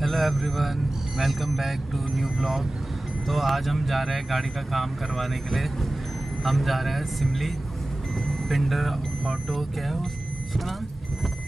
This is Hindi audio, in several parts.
Hello everyone welcome back to new blog तो आज हम जा रहे हैं गाड़ी का काम करवाने के लिए। हम जा रहे हैं सिमली पिंडर ऑटो क्या है उसका नाम?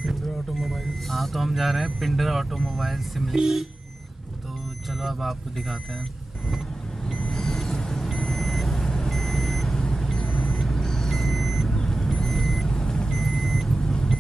पिंडर ऑटोमोबाइल हाँ तो हम जा रहे हैं पिंडर ऑटोमोबाइल सिमली में। तो चलो अब आपको दिखाते हैं।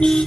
ये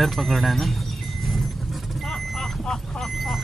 बंदर पकड़ा है ना?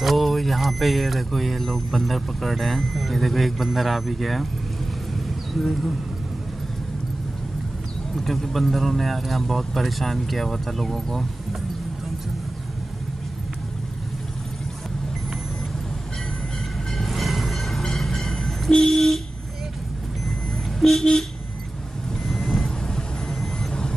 तो यहाँ पे ये देखो ये लोग बंदर पकड़ रहे हैं। ये देखो एक बंदर आ भी गया है। देखो। क्योंकि बंदरों ने यार यहाँ बहुत परेशान किया हुआ था लोगों को।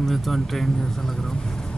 मुझे तो अनट्रेन जैसा लग रहा हूँ।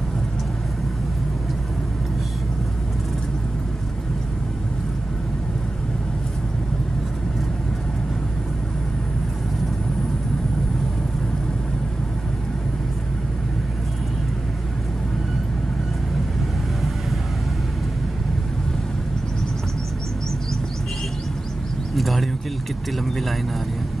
गाड़ियों की कितनी लंबी लाइन आ रही है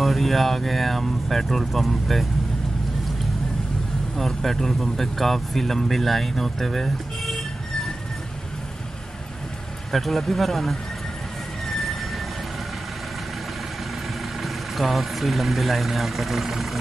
और ये आ गए हैं हम पेट्रोल पंप पे। और पेट्रोल पंप पे काफ़ी लंबी लाइन होते हुए। पेट्रोल अभी भरवाना काफ़ी लंबी लाइन है यहाँ पेट्रोल पंप पे।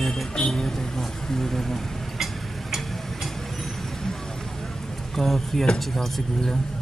ये देखो ये देखो ये देखो। काफ़ी अच्छी खासी भीड़ है।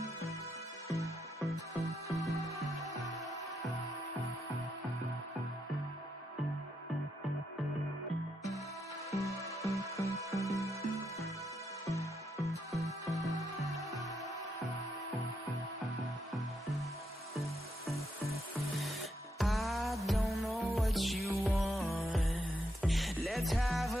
Let's have a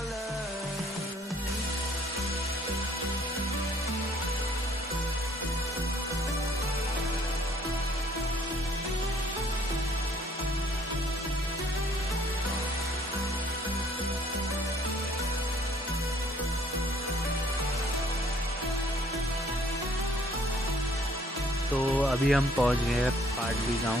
अभी हम पहुँच गए हैं पाडली गाँव।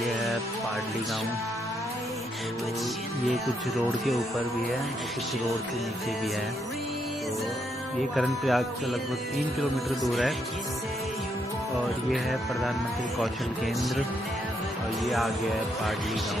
ये है पाडली गाँव। तो ये कुछ रोड के ऊपर भी है और कुछ रोड के नीचे भी है। तो ये करण प्रयाग से लगभग तीन किलोमीटर दूर है। और ये है प्रधानमंत्री कौशल केंद्र और ये आ गया है पाडली गाँव।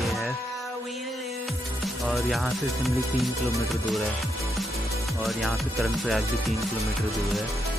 ये है। और यहाँ से सिमली तीन किलोमीटर दूर है। और यहाँ से करण प्रयाग भी तीन किलोमीटर दूर है।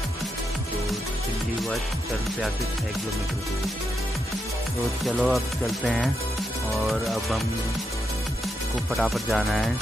दिल्ली हुआ चल से छः किलोमीटर दूर। तो चलो अब चलते हैं और अब हम को फटाफट जाना है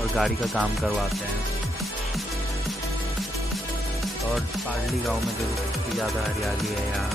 और गाड़ी का काम करवाते हैं। और पाडली गाँव में देखो कितनी ज़्यादा हरियाली है यहाँ,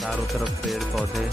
चारों तरफ़ पेड़ पौधे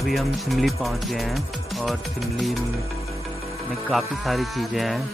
अभी हम सिमली पहुँच गए हैं और सिमली में काफ़ी सारी चीज़ें हैं।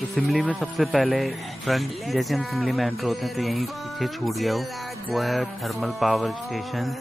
तो सिमली में सबसे पहले फ्रंट जैसे हम सिमली में एंटर होते हैं तो यहीं पीछे छूट गया हो। वो है थर्मल पावर स्टेशन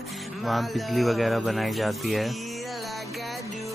वहाँ बिजली वगैरह बनाई जाती है।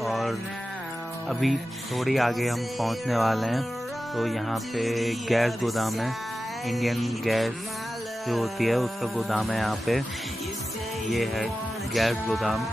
और अभी थोड़ी आगे हम पहुँचने वाले हैं तो यहाँ पे गैस गोदाम है। इंडियन गैस जो होती है, उसका गोदाम है यहाँ पे। ये है गैस गोदाम।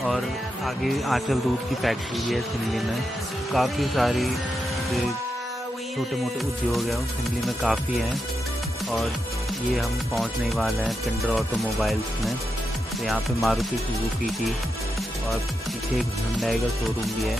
और आगे आंचल दूध की फैक्ट्री भी है सिमली में। काफ़ी सारी जो छोटे मोटे उद्योग हैं सिमली में काफ़ी हैं। और ये हम पहुँचने वाले हैं पिंडर ऑटोमोबाइल्स में। तो यहाँ पे मारुति सुजुकी की और पीछे एक हुंडई का शोरूम भी है।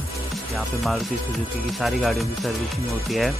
यहाँ पे मारुति सुजुकी की सारी गाड़ियों की सर्विसिंग होती है।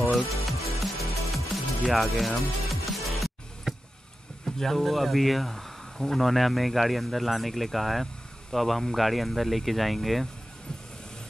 और ये आ गए हम। तो अभी उन्होंने हमें गाड़ी अंदर लाने के लिए कहा है। तो अब हम गाड़ी अंदर लेके जाएँगे।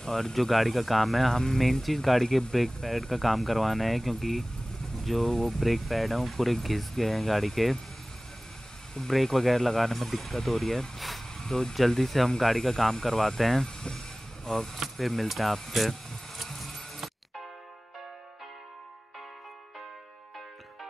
और जो गाड़ी का काम है, हम मेन चीज़ गाड़ी के ब्रेक पैड का काम करवाना है, क्योंकि जो वो ब्रेक पैड हैं, वो पूरे घिस गए हैं गाड़ी के। तो ब्रेक वगैरह लगाने में दिक्कत हो रही है। तो जल्दी से हम गाड़ी का काम करवाते हैं, और फिर मिलते हैं आपसे।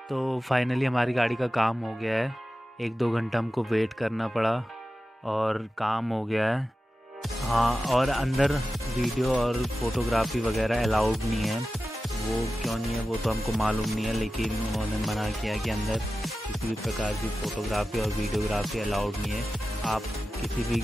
तो फाइनली हमारी गाड़ी का काम हो गया है। एक दो घंटा हमको वेट करना पड़ा और काम हो गया है। हाँ और अंदर वीडियो और फोटोग्राफी वगैरह अलाउड नहीं है। वो क्यों नहीं है, वो तो हमको मालूम नहीं है, लेकिन उन्होंने मना किया कि अंदर किसी भी प्रकार की फ़ोटोग्राफी और वीडियोग्राफी अलाउड नहीं है। आप किसी भी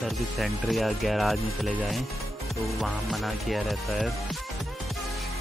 सर्विस सेंटर या गैराज में चले जाएँ तो वहाँ मना किया रहता है।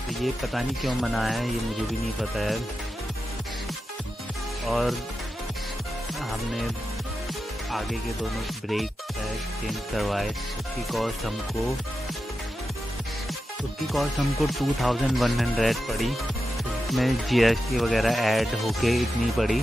तो ये पता नहीं क्यों मना है, ये मुझे भी नहीं पता है। और हमने आगे के दोनों ब्रेक चेंज करवाए। उसकी कॉस्ट हमको, उसकी कॉस्ट हमको टू थाउज़ेंड वन हंड्रेड पड़ी। उसमें जीएसटी वगैरह ऐड होके इतनी पड़ी।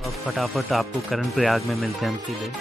और फटाफट आपको करण प्रयाग में मिलते हैं हम सीधे।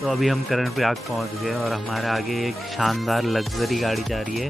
तो अभी हम करण प्रयाग पहुँच गए और हमारे आगे एक शानदार लग्जरी गाड़ी जा रही है।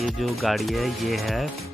ये जो गाड़ी है, ये है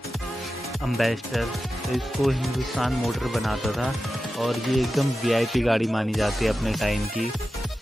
अम्बेसडर तो इसको हिंदुस्तान मोटर बनाता था और ये एकदम वीआईपी गाड़ी मानी जाती है अपने टाइम की।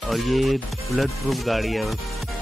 और ये बुलेट प्रूफ गाड़ी है।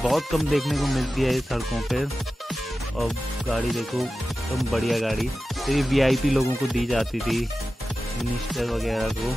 बहुत कम देखने को मिलती है सड़कों पर और गाड़ी देखो, एकदम बढ़िया गाड़ी। तो ये वीआईपी लोगों को दी जाती थी मिनिस्टर वगैरह को।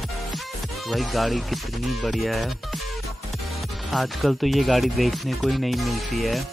तो भाई, गाड़ी कितनी बढ़िया है। आजकल तो ये गाड़ी देखने को ही नहीं मिलती है।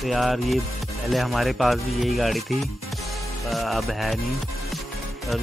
तो यार, ये पहले हमारे पास भी यही गाड़ी थी। अब है नहीं। और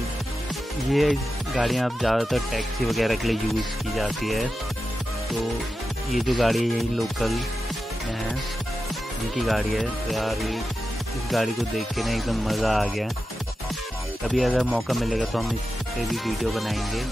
ये गाड़ियाँ अब ज़्यादातर टैक्सी वगैरह के लिए यूज़ की जाती है। तो ये जो गाड़ी है यही लोकल है। इनकी गाड़ी है। तो यार, ये इस गाड़ी को देख के ना एकदम मज़ा आ गया। कभी अगर मौका मिलेगा तो हम इस पर भी वीडियो बनाएँगे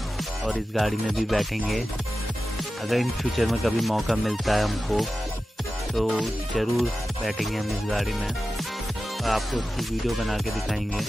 और इस गाड़ी में भी बैठेंगे। अगर इन फ्यूचर में कभी मौका मिलता है हमको तो ज़रूर बैठेंगे हम इस गाड़ी में। आपको उसकी वीडियो बना के दिखाएँगे।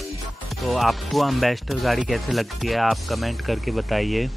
तो आपको अम्बेस्टर गाड़ी कैसे लगती है आप कमेंट करके बताइए।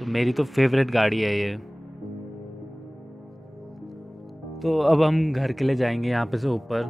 तो मेरी तो फेवरेट गाड़ी है ये। तो अब हम घर के लिए जाएँगे यहाँ पे से ऊपर।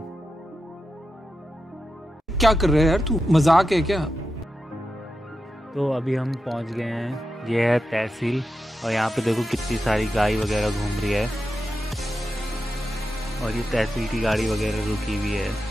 क्या कर रहे हैं यार तू? मज़ाक है क्या? तो अभी हम पहुँच गए हैं। ये है तहसील और यहाँ पे देखो कितनी सारी गाय वगैरह घूम रही है। और ये तहसील की गाड़ी वगैरह रुकी हुई है।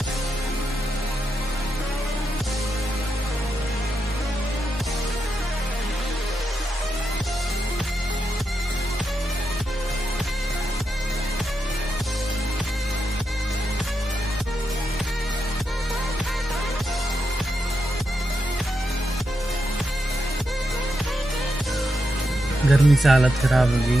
गर्मी से हालत ख़राब हो गई।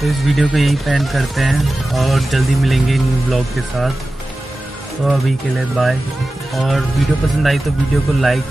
तो इस वीडियो को यहीं पेंड करते हैं और जल्दी मिलेंगे न्यू ब्लॉग के साथ। तो अभी के लिए बाय और वीडियो पसंद आई तो वीडियो को लाइक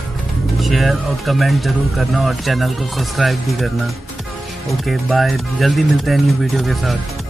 शेयर और कमेंट ज़रूर करना और चैनल को सब्सक्राइब भी करना। ओके बाय जल्दी मिलते हैं न्यू वीडियो के साथ।